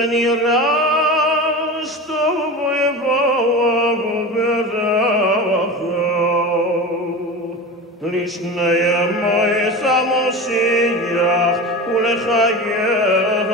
When you rouse to לשני ימי סמושיח ולחייך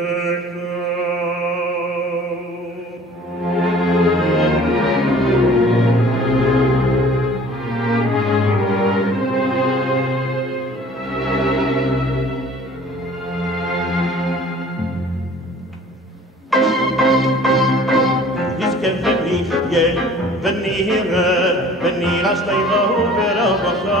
ge wenn i here wenn i las dei wo wer aber ga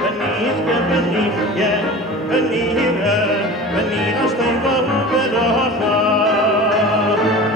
wenn i ge wenn i ge wenn i here wenn i las dei wo wer aber ga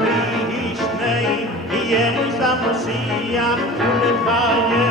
wie ich nei wie er uns am sie ja und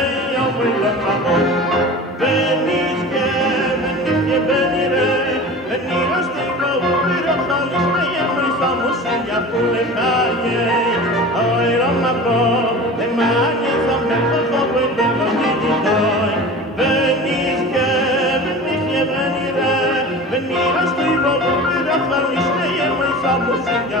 Oh,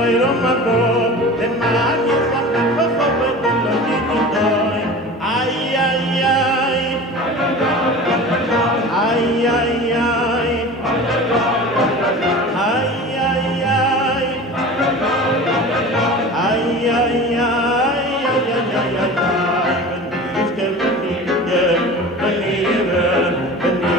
wait on my boy.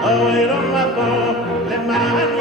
Oh, it on my phone, let my